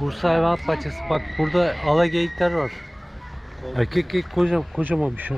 Bursa Hayvanat Bahçesi. Bak burada ala geyikler var. Erkek geyik kocam, kocaman bir şey.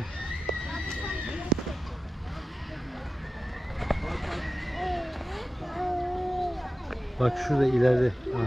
Bak şurada ileride. Ha.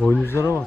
Boynuzlara bak.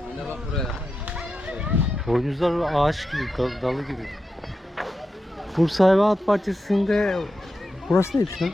Boynuzlar ağaç gibi, dal- dalı gibi. Bursa Hayvanat Bahçesi'nde burası neymiş lan?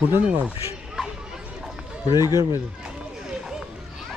Burada ne varmış? Burayı görmedim.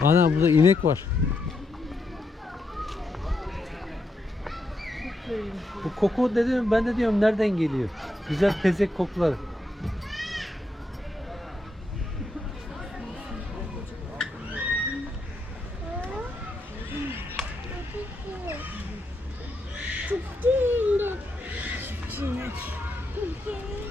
Ana burada inek var. Bu koku dedim ben de diyorum nereden geliyor? Güzel tezek kokuları.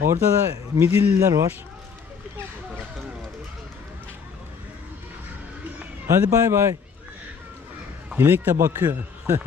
Orada da midilliler var. Hadi bay bay. İnek de bakıyor.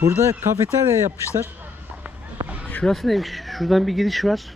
Burada kafeterya yapmışlar. Şurası neymiş? Şuradan bir giriş var.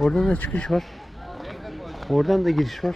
Oradan da çıkış var. Oradan da giriş var.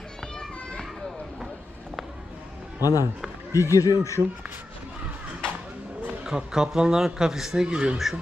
Ana bir giriyormuşum. Ka- kaplanların kafesine giriyormuşum.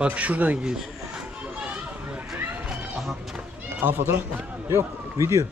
Bak şuradan giriş. Aa fotoğraf mı? Yok video.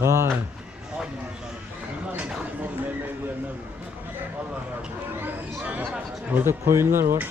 Vay. Orada koyunlar var.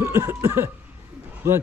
Ulan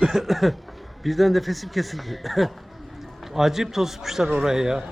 birden nefesim kesildi. Acayip tosmuşlar oraya ya.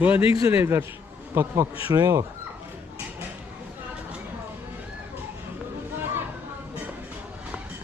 Bu ne güzel evler. Bak bak şuraya bak.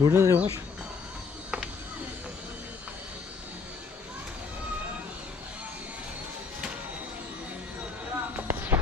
Burada ne var?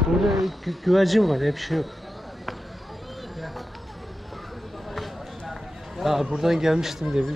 Burada gü- güvercin var, hep şey yok. Ha buradan gelmiştim de bir.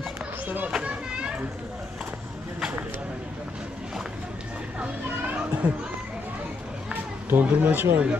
Dondurmacı var burada.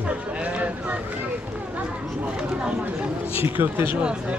Çiğ köfteci var burada.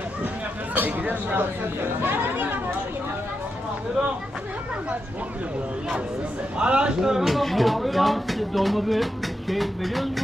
Dolma bir şey musun?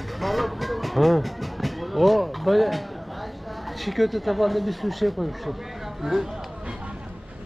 Ha. O böyle çiğ köfte tabağında bir sürü şey koymuşlar. Bu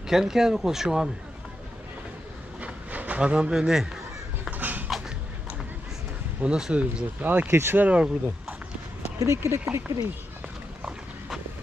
kendi kendime konuşuyorum abi. Adam böyle ne? Ona söyledim zaten. Aa keçiler var burada. Klik klik klik klik.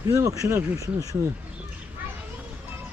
Şuna bak şuna şuna şuna şuna.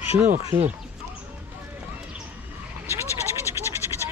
Şuna bak şuna. Çık çık çık çık çık çık çık.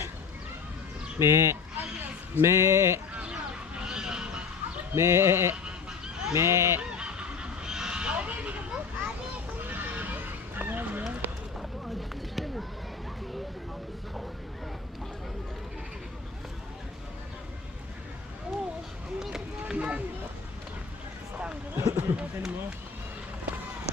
Me. Me. Me. Me.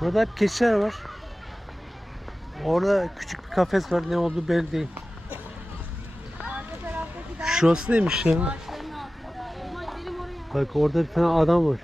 Burada hep keçiler var. Orada küçük bir kafes var. Ne olduğu belli değil. Şurası neymiş ya? Bak orada bir tane adam var.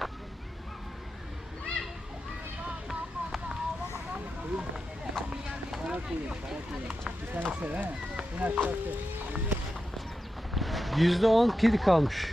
Yüzde on kedi kalmış.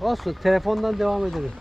Olsun telefondan devam edelim.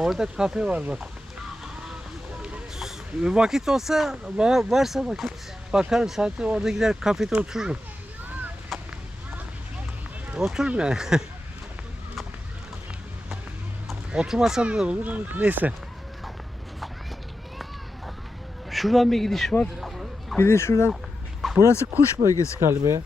Orada kafe var bak. Vakit olsa va- varsa vakit bakarım zaten orada gider kafede otururum. Otururum yani. Oturmasam da olur neyse. Şuradan bir gidiş var. Bir de şuradan. Burası kuş bölgesi galiba ya.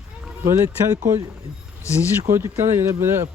Böyle tel koy, zincir koyduklarına göre böyle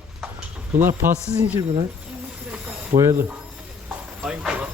bunlar paslı zincir mi lan? Boyalı. Hangi kadar?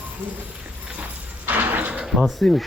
Paslıymış.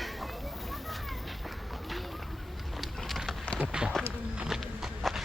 Hoppa.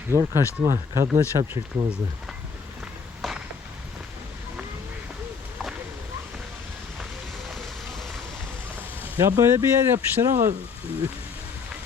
Zor kaçtım ha. Kadına çarpacaktım az daha. Ya böyle bir yer yapmışlar ama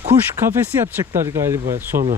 kuş kafesi yapacaklar galiba sonra.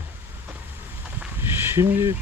Şimdi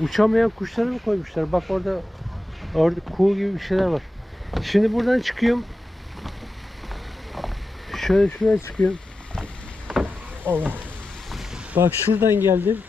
uçamayan kuşları mı koymuşlar? Bak orada orada kuğu gibi bir şeyler var. Şimdi buradan çıkıyorum. Şöyle şuraya çıkıyorum. Allah. Bak şuradan geldim.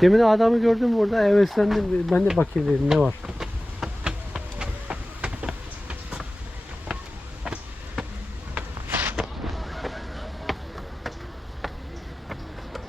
Demin adamı gördüm burada heveslendim. Ben de bakayım dedim ne var.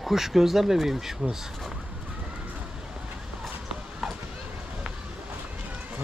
Kuş gözlem eviymiş burası.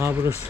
Aa burası.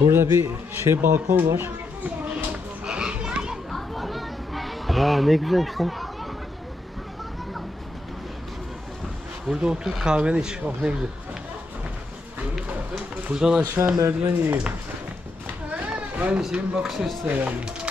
Burada bir şey balkon var. Aa ne güzelmiş lan. Burada otur kahveni iç. Oh ne güzel. Buradan aşağı merdiven iniyor. Aynı şeyin bakış açısı yani.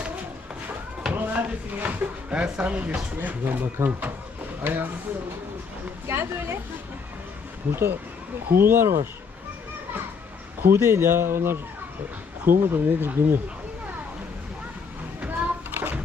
Ben sen de geç şuraya. Buradan bakalım. Ayağını Gel böyle. Burada kuğular var. Kuğu değil ya onlar kuğu mudur nedir bilmiyorum.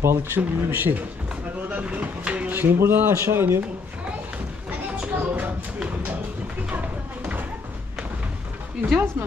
Balıkçı gibi bir şey. Şimdi buradan aşağı iniyorum. İneceğiz mi?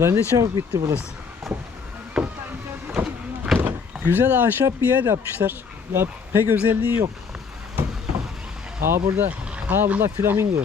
Lan ne çabuk bitti burası. Güzel ahşap bir yer yapmışlar. Ya pek özelliği yok. Ha burada, ha bunlar flamingo.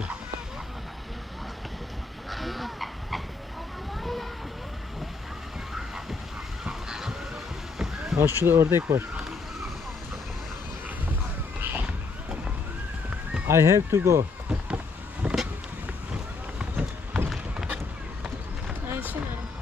Ha şurada ördek var. I have to go.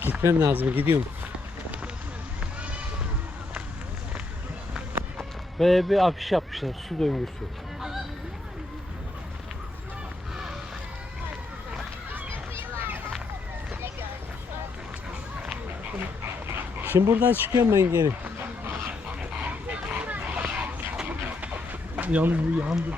Gitmem lazım, gidiyorum. Böyle bir afiş yapmışlar, su döngüsü. Şimdi buradan çıkıyorum ben geri. Yalnız bu yandı.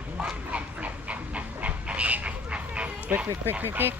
Bek bek bek bek bek.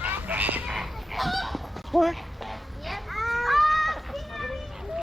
Bak.